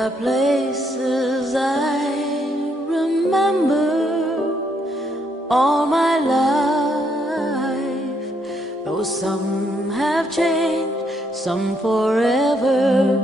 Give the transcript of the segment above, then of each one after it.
are places I remember all my life. Though some have changed, some forever,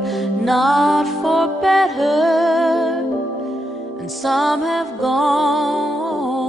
not for better, and some have gone,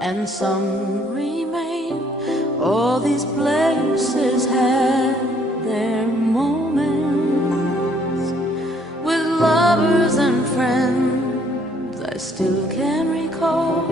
and some remain. All these places had lovers and friends I still can recall.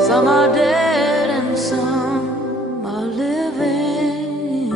Some are dead and some are living.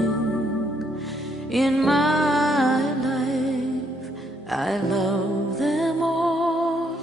In my life, I love them all.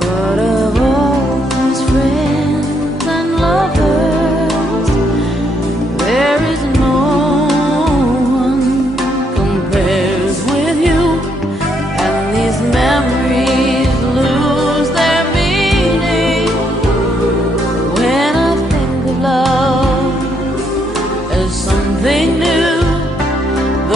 But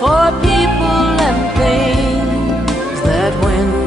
for people and things that went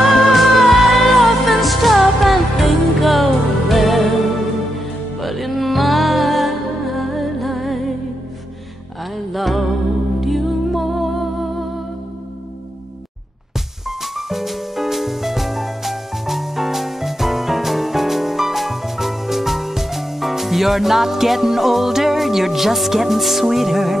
You're not getting older, you're just getting sweeter,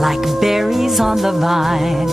like berries on the vine.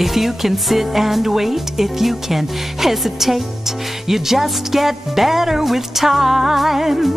If you can sit and wait, if you can hesitate, you just get better with time.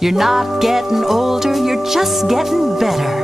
You're not getting older, you're just getting better.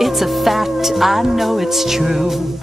It's a fact, I know it's true.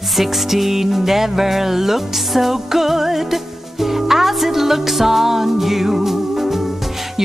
60 never looked so good as it looks on.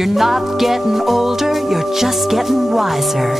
You're not getting older, you're just getting wiser.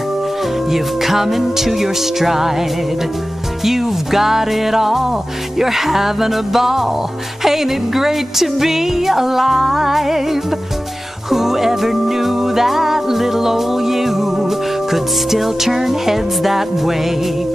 You've come into your stride. You've got it all, you're having a ball. Ain't it great to be alive? Whoever knew that little old you could still turn heads that way?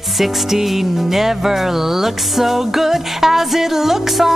60 never looks so good as it looks on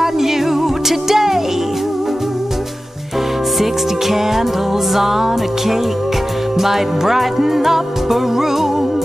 on a cake might brighten up a room.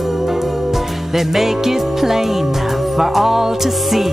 They make it plain for all to see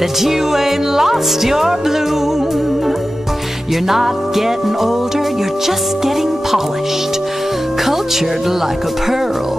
that you ain't lost your bloom. You're not getting older, you're just getting polished, cultured like a pearl.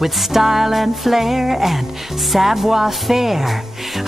With style and flair and savoir faire,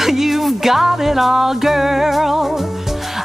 you've got it all, girl.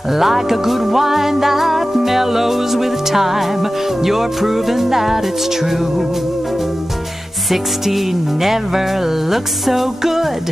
Like a good wine that with time, you're proving that it's true. 60 never looks so good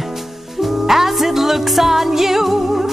as it looks on you.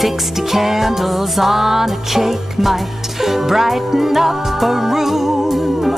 60 candles on a cake might brighten up a room.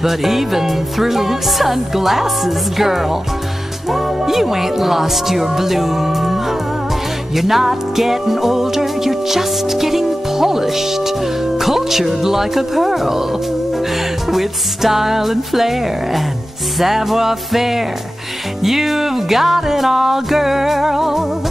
But even through sunglasses, girl, you ain't lost your bloom. You're not getting older, you're just getting polished, cultured like a pearl. With style and flair and savoir faire, you've got it all, girl.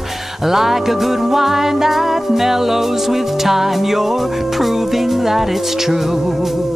Like a good wine that mellows with time, you're proving that it's true.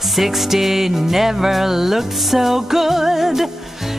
60 never looked so good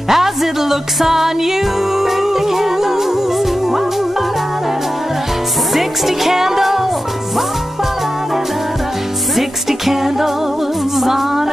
as it looks on you.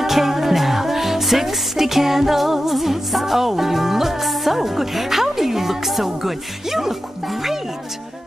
Cake now. 60 60 candles. Oh, you look so good. How do you look so good? You look great.